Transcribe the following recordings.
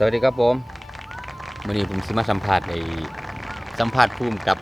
สวัสดีครับผมวันนี้ผมสิมาสัมภาษณ์ไอ้สัมภาษณ์ภูมิกับ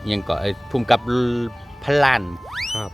อิหยังก็ไอ้ภูมิกับพนลานครับ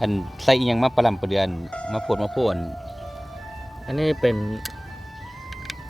อันใส่อิหยังมาประลำประเดือน มาโพดมาโพดอันนี้เป็น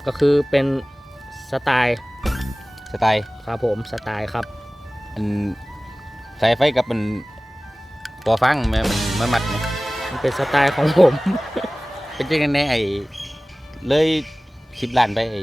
ก็คือเป็นสไตล์สไตล์ครับผมสไตล์ครับ อันสายไฟกับมันตัวฟังแม่มันมามัดไหมมันเป็นสไตล์ของผม เป็นจังไงแน่ไอ้ เลยสิบล้านไปไอ้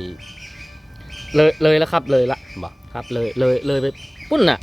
เลยเลยแล้วครับเลยละบอกครับเลยเลยเลยไปปุ้นน่ะ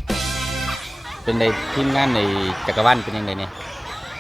เป็นในทีมงานในจักรวาลเป็นยังไงเนี่ย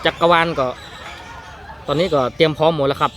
จักรวาลก็ ตอนนี้ก็เตรียมพร้อมหมดแล้วครับ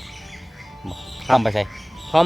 พร้อมไปใช่พร้อม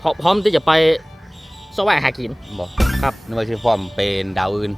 พร้อมพร้อมที่จะไปสวายหากินบอกครับนึกว่าชื่อพร้อมเป็นดาวอื่น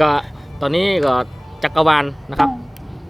ก็ตอนนี้ก็จักรวาลนะครับ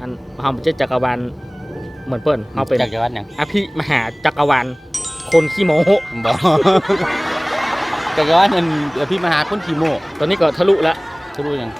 อันเราเป็นจักรวาล เหมือนเปิ้นเราเป็นจักรวาลหยังอภิมหาจักรวาลคนขี้โมโหบอกจักรวาลนั่นพี่มหาคนขี่โมตอนนี้ก็ทะลุแล้วทุรู้ยัง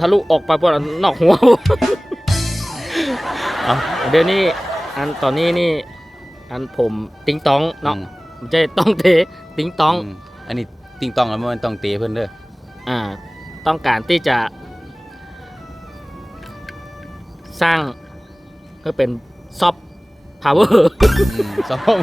ทะลุออกไปบนนอกหัว เอาเดี๋ยวนี้อันตอนนี้นี่ อันผมติงตองเนาะอืมไม่ใช่ต้องเทติงตอง มอันนี้ติงตองแล้วมันต้องเตะเพิ่นเด้ออ่าต้องการที่จะ สร้างเพื่อเป็น ซอฟพาวเวอร์อืมสอง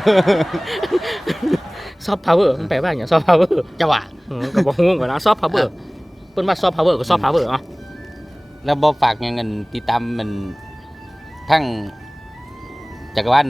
ซอฟพาวเวอร์มันแปลว่าอย่างซอฟพาวเวอร์จังหวะก็บอกงงกว่านะซอฟพาวเวอร์เปิ้นว่าซอฟพาวเวอร์ก็ซอฟพาวเวอร์อะแล้วบ่ฝากหยังเงินติดตามมันทั้งจักรวาล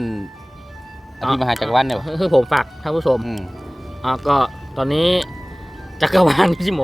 อภิมหาจักรวาลเนี่ยบ่คือผมฝากท่านผู้ชมอืมอ่าก็ตอนนี้จักรวาลนิชิโม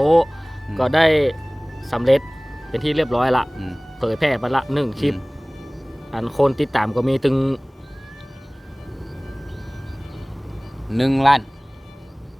อืมก็ได้สำเร็จเป็นที่เรียบร้อยละอืมเผยแพร่ไปละหนึ่งคลิป อันคนติดตามก็มีถึงหนึ่งล้าน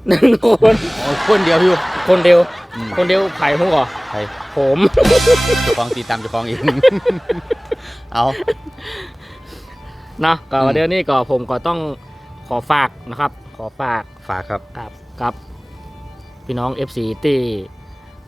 หนึ่งคนโอ้คนเดียวอยู่คนเดียว อืมคนเดียวไผ่หัวใครผมเจ้าของติดตามเจ้าของเอง เอานะก็อืม เดี๋ยวนี้ก็ผมก็ต้องขอฝากนะครับ ขอฝากฝากครับ กับกับพี่น้อง FC ที่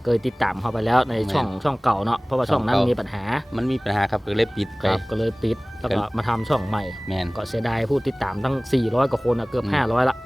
เคยติดตามเข้าไปแล้วในแม่นช่องช่องเก่าเนาะเพราะว่าช่ช่อองงนั้นเก่ามีมีปัญหา มันมีปัญหาครับก็เลยปิดไปครับก็เลยปิดแล้วก็ครับมาทำช่องใหม่แมนก็เสียดายผู้ติดตามทั้ง 400 กว่าคนอะเกือบอืม500 ละ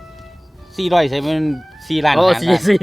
สี่ร้อยใช่มันสี่ล้านโอ้หารสี่ล้านสี่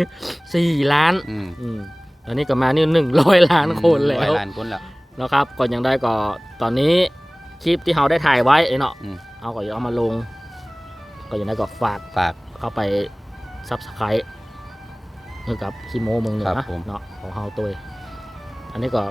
สี่ล้านอืมอืมอันนี้ก็มานี่หนึ่งร้อยล้านคนแล้ร้อวยล้านคนแล้วนะครับก็ยังได้ก็ตอนนี้คลิปที่เราได้ถ่ายไว้ไอ้เนาะอืมเอาก็ยังเอามาลง ก็ยังได้ก็ฝากฝากเข้าไปซับสไครต์ เพื่อกับคีโมเมืองเหนืครัอบผม เนาะของเฮาตัวเองอันนี้ก็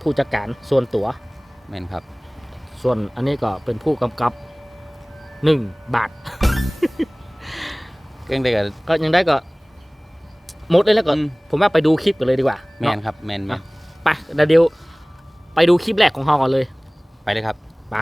ผู้จัดการส่วนตัว แมนครับ ส่วนอันนี้ก็เป็นผู้กำกับหนึ่งบาทเรื่องเด็กกับก็ยังได้ก็หมดเลยแล้วก็อืมผมว่าไปดูคลิปกันเลยดีกว่าแมนเนาะครับ แมนแมนไปเดี๋ยวไปดูคลิปแรกของเฮาก่อนเลย ไปเลยครับ ไป